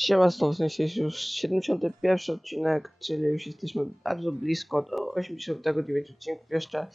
Siema, z tą w sensie już 71 odcinek, czyli już jesteśmy bardzo blisko do 89 odcinków. Jeszcze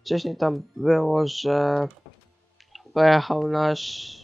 wcześniej tam było, że pojechał nasz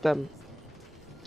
ten,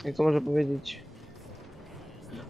jak to może powiedzieć,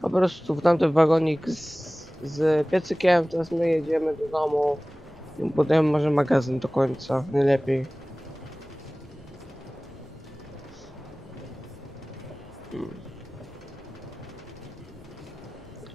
po prostu w tamten wagonik z, z piecykiem, teraz my jedziemy do domu i budujemy może magazyn do końca, najlepiej.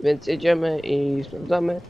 Więc jedziemy i sprawdzamy.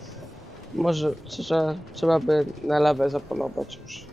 Może że trzeba by na lewę zapolować już.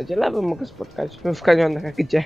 Gdzie lewę mogę spotkać? W kanionach, gdzie?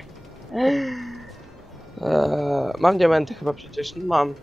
Eee, mam diamenty chyba przecież, mam.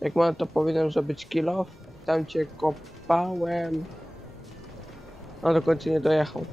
Jak mam to powinien, że być kilo. Tam cię kopałem. No do końca nie dojechał.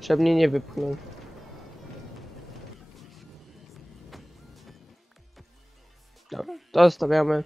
Żeby mnie nie wypchnął. To zostawiamy.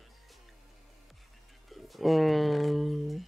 Mm.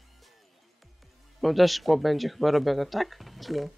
No też szkło będzie chyba robione, tak? Czy nie?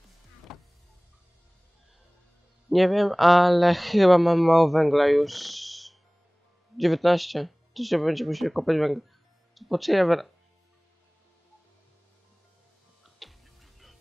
Nie wiem, ale chyba mam mało węgla już. 19. To się będzie musieli kopać węgiel. To po ja wra...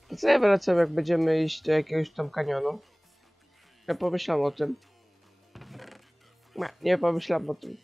Po co ja wracam, jak będziemy iść do jakiegoś tam kanionu? Ja pomyślałem o tym. Nie, nie pomyślałem o tym.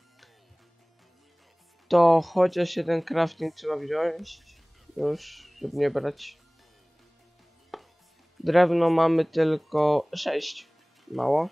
To chociaż jeden crafting trzeba wziąć. Już, żeby nie brać. Drewno mamy tylko 6. Mało.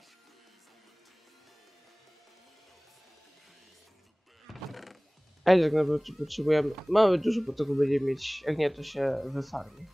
A jak naprawdę potrzebujemy? Mamy dużo, bo tego będziemy mieć. Jak nie, to się wyfarmi.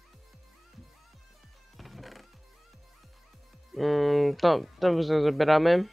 Mm, to, to zabieramy.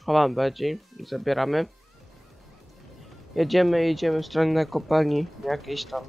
Chowamy bardziej zabieramy. Jedziemy, jedziemy w stronę kopalni jakiejś tam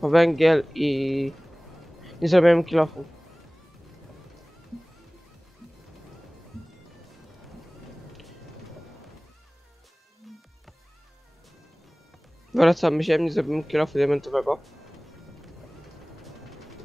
po węgiel i nie zrobimy kilofu. Wracamy się, nie zrobimy kilofu diamentowego.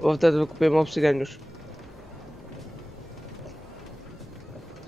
Bo wtedy wykupujemy obsydian już.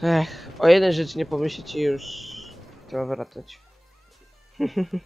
Ech, o jednej rzeczy nie pomyślicie już trzeba wracać.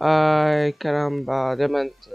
Aj, karamba, diamenty.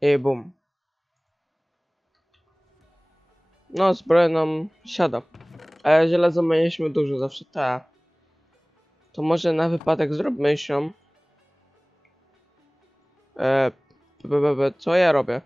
I bum. No, zbroja nam siada. Ale żelazo mieliśmy dużo zawsze, tak. To może na wypadek zróbmy. E, b, b, co ja robię?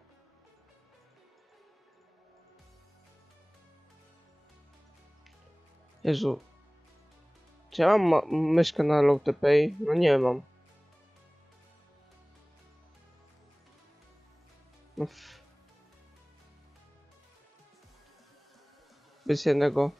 Jezu. Czy ja mam ma- myszkę na low TPI? No nie mam. No f- Bez jednego.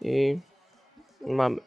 I mamy.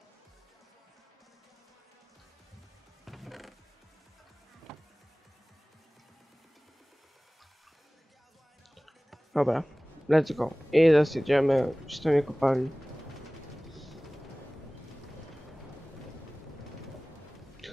Dobra, let's go. I teraz jedziemy w stronę kopalni.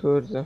Kurde.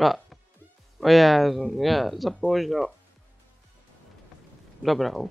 A. O Jezu, nie, za późno. Dobra, uf.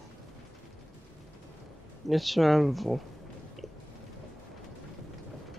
Nie trzymałem W.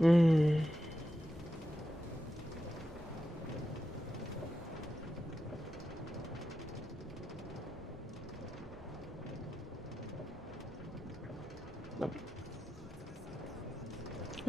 Mm.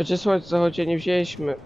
Chociaż słońce zachodzi, nie wzięliśmy.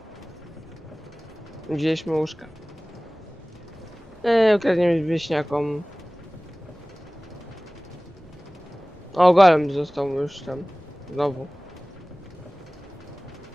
Wzięliśmy łóżka. Eee, ukradniemy wieśniakom. O, golem został już tam. Znowu.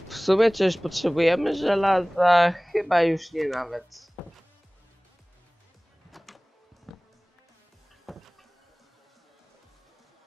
W sumie czyż potrzebujemy żelaza? Chyba już nie nawet.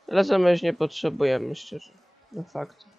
Żelaza już nie potrzebujemy, szczerze. No fakt.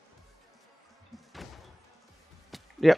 Ja.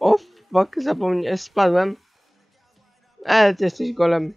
O fuck, zapomniałem, spadłem. Ale ty jesteś golem.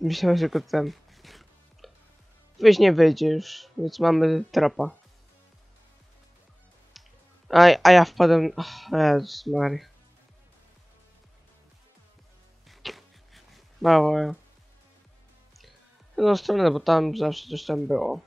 Myślałem, że go ten. Wyjść nie wyjdzie już, więc mamy trapa. A, a ja wpadłem. Ach, Jezus Maria. W jedną stronę, bo tam zawsze coś tam było.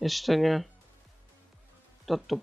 Jeszcze nie. To tu.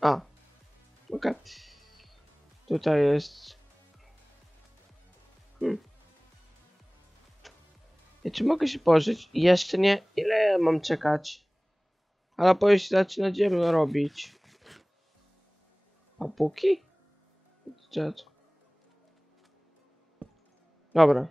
A. Okej. Tutaj jest. Hmm. Ja, czy mogę się położyć? Jeszcze nie. Ile mam czekać? Ale powinien zaczyna ciemno robić. Papuki? Co? Dobra.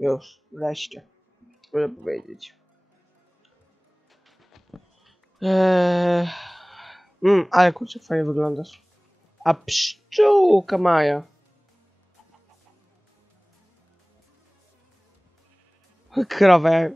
Już. Wreszcie. Mogę powiedzieć. Eee... Mm, ale kurczę, fajnie wyglądasz. A pszczółka Maja. Krowę.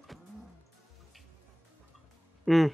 Mm.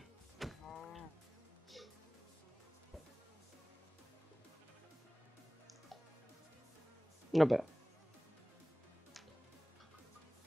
Dobra.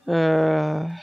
Eee...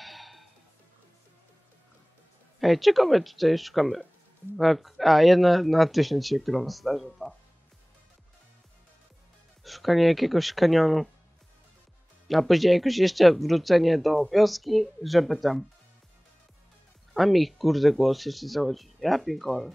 Ej, tutaj szukamy? A, jedna na tysiąc się zdarza, ta. Szukanie jakiegoś kanionu. A później jakoś jeszcze wrócenie do wioski, żeby tam... A mi kurde głos jeszcze zachodzi. Ja pinkole.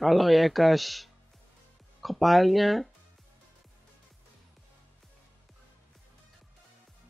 Halo, jakaś... Kopalnia?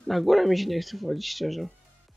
Na górę mi się nie chce wchodzić szczerze.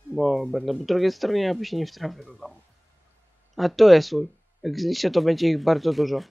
Bo będę po drugiej stronie, aby się nie wtrafię do domu. A tu jest mój. Jak zniszczę, to będzie ich bardzo dużo.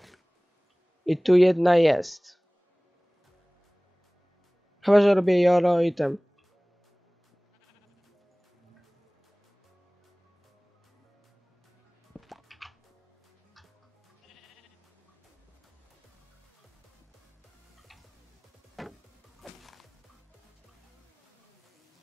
I tu jedna jest. Chyba, że robię joro i ten.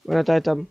Ona tutaj tam.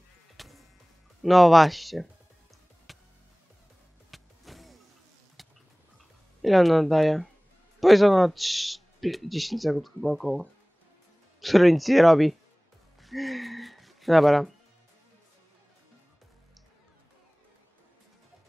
No właśnie. Ile ona daje? Poison na 3, 10 sekund chyba około. Który nic nie robi. Dobra.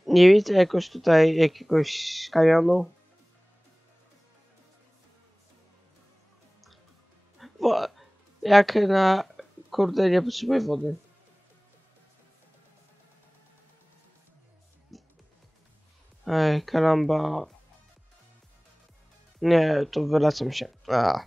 Nie widzę jakoś tutaj jakiegoś kanionu. Bo jak na kurde nie potrzebuję wody. Ej, karamba. Nie, to wracam się. A.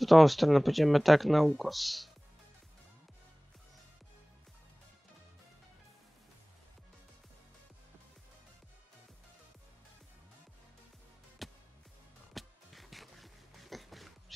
W tą stronę pójdziemy tak na ukos.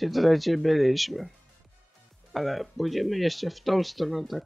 Czyli tutaj byliśmy. Ale pójdziemy jeszcze w tą stronę tak.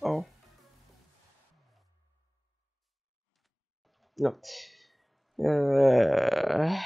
O. No. Eee...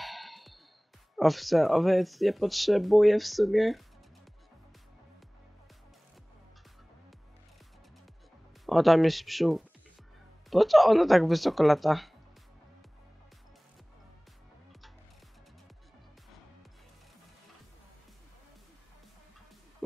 Owce, owiec nie potrzebuję w sumie. O, tam jest pszczół. Po co ono tak wysoko lata?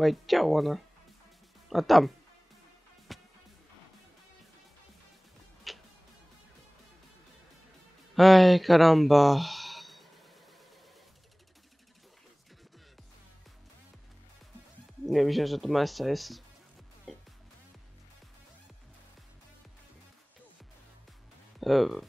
Wait, gdzie ona? A tam. Ej, karamba. Nie myślę, że to mesa jest.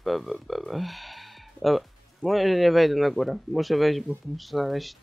Dobra. Może nie wejdę na górę. Muszę wejść, bo muszę znaleźć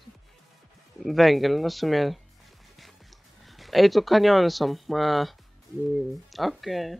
węgiel. No w sumie. Ej, tu kaniony są. A, mm, Okej. Okay.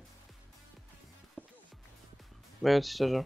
Mówiąc szczerze.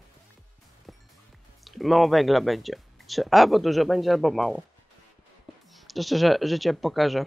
Mało węgla będzie. Czy albo dużo będzie, albo mało. To szczerze, życie pokaże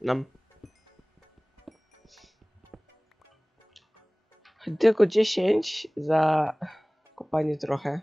nam. Tylko 10 za kopanie trochę.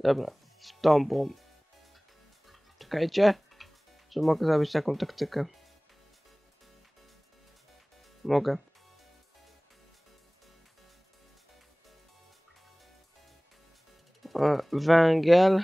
Dobra. W tą, bo... Czekajcie. Czy mogę zrobić taką taktykę? Mogę. Węgiel.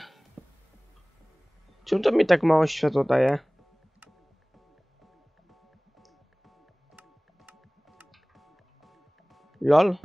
Czemu to mi tak mało światło daje? LOL?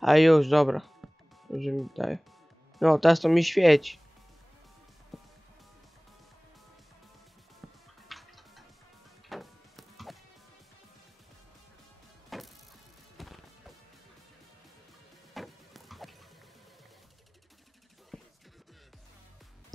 A już, dobra. Już mi daje. No, teraz to mi świeci.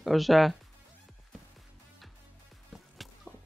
Dobrze.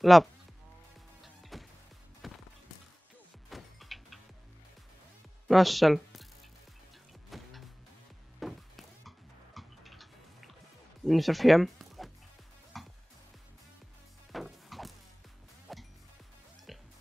Lap. No strzel. Nie trafiłem.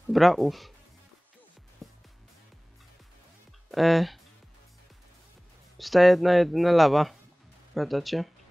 Dobra, uff. E, Staje jedna jedyna lawa. Pamiętacie? No.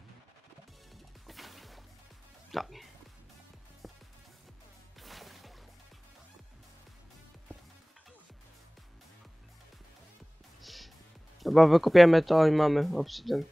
Chyba wykopiemy to i mamy obsydian.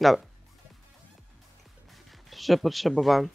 Dobra. Jeszcze potrzebowałem.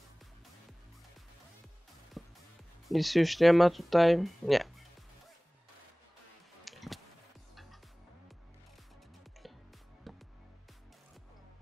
Nic już nie ma tutaj. Nie.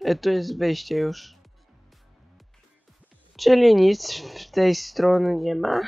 E, tu jest wyjście już. Czyli nic w tej strony nie ma.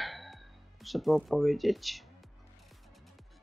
Było powiedzieć.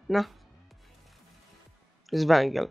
No. Jest węgiel.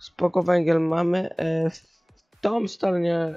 Spoko węgiel mamy. E, w tą stronę nie,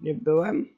nie byłem.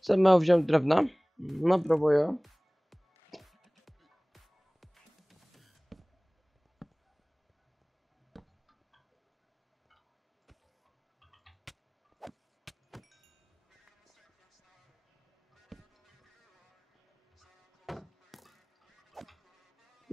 Co miał wziąć drewna? No próbuję.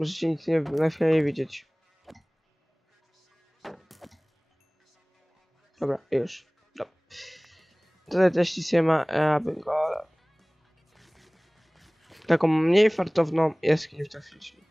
Możecie nic nie, na chwilę nie widzieć. Dobra, już. Tutaj też nic nie ma, e, aby go... Taką mniej fartowną jaskinię wtrafiliśmy.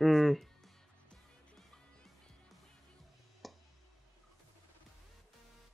Mm.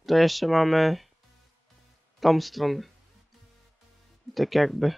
To jeszcze mamy tą stronę. Tak jakby.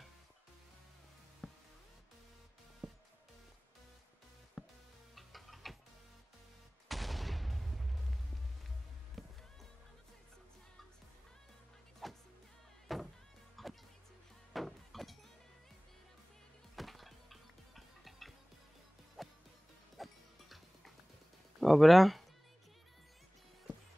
Dobra.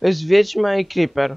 To jest Wiedźma i Creeper.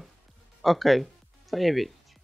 Okej. Fajnie wiedzieć.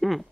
Hmm.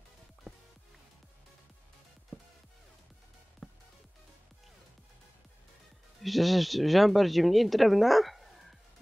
Wziąłem bardziej mniej drewna,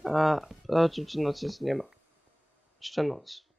a oczywiście noc jest nie ma. Jeszcze noc.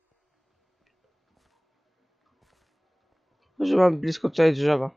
Może mam blisko tutaj drzewa.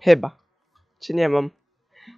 Chyba. Czy nie mam?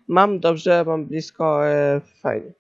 Mam, dobrze, mam blisko, e, fajnie.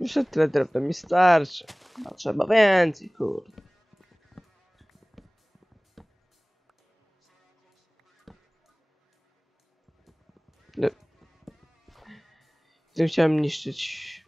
Jeszcze tyle drewna mi starczy. A trzeba więcej, kurde. Nie. Nie chciałem niszczyć.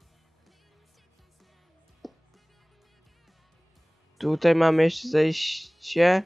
Tutaj mamy jeszcze zejście.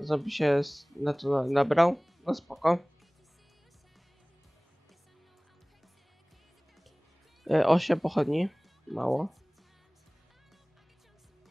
Żeby się na to na- nabrał. No spoko. E, 8 pochodni. Mało.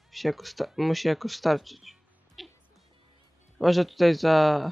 Musi jakoś, musi jakoś starczyć. Może tutaj za...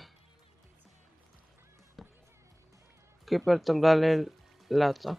Creeper tam dalej lata.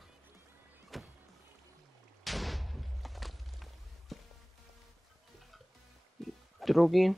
Drugi.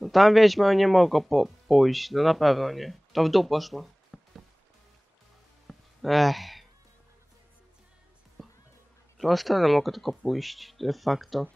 No tam wiedźma nie mogło po pójść, no na pewno nie. To w dół poszło. Ech. Którą stronę mogę tylko pójść, de facto.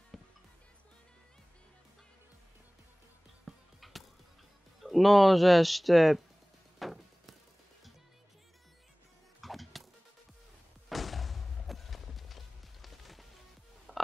No, żeż ty.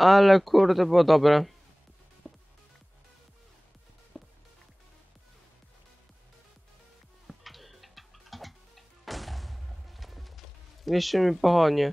Ale kurde, było dobre. Jeszcze mi pochodnie.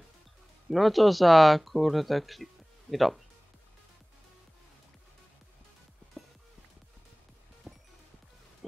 No to za kurde klip. I dobrze.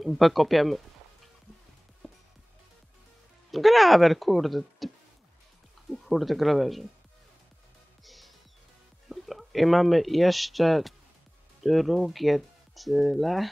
Bekopiemy. Grawer, kurde. Kurde, grawerze. I mamy jeszcze drugie tyle.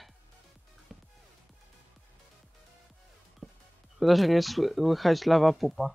Szkoda, że nie słychać lawa pupa.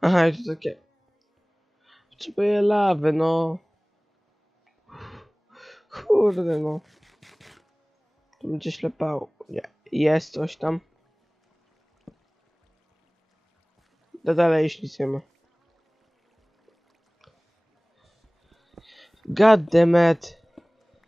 Aha, i to takie. Potrzebuję lawy, no. Kurde, no. To będzie ślepało. Nie, jest coś tam. Da dalej, jeśli nie ma. God damn it.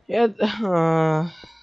Jed...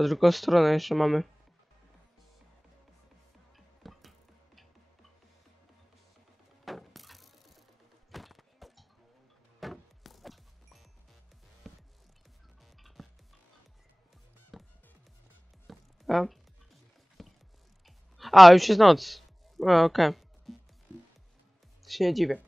Na drugą stronę jeszcze mamy. A, A już jest noc. Okej. Się nie dziwię.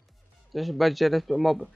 To się bardziej respią moby.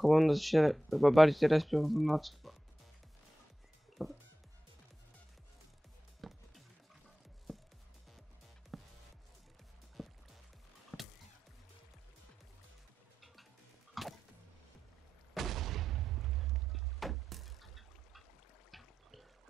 Chyba się chyba bardziej respią w nocy.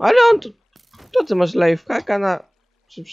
Ale on tu... To ty masz lifehacka na... Czy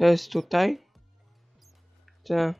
To jest tutaj. Te.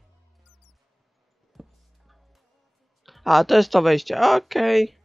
A, to jest to wejście. Okej. Okay.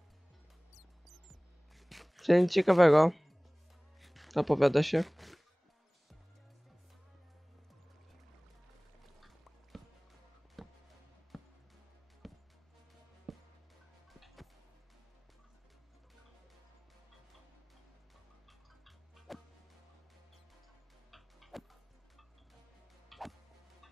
Czyli nic ciekawego. Opowiada się.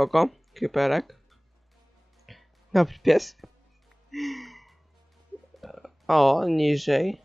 Spoko. Kiperek. Dobry pies. O, niżej.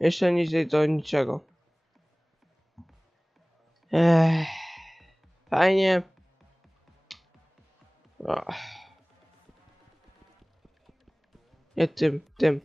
Jeszcze niżej do niczego. Ech. Fajnie. Ach. Nie tym, tym.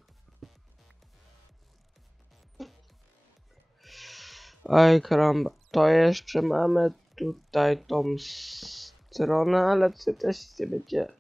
Oj, karamba. To jeszcze mamy tutaj tą stronę, ale co też nie będzie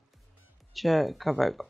ciekawego.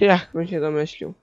Jak bym się domyślił.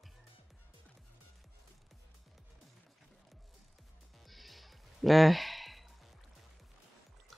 Ech.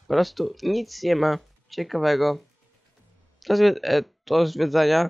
Po prostu nic nie ma ciekawego. Do, zwied e, do zwiedzania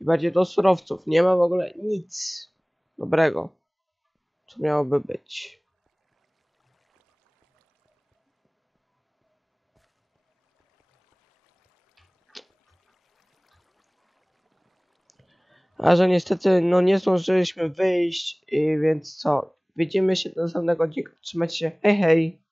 i bardziej do surowców. Nie ma w ogóle nic dobrego co miałoby być? A że niestety, no nie zdążyliśmy wyjść, więc co? Widzimy się do następnego odcinka. Trzymajcie się. Hej, hej!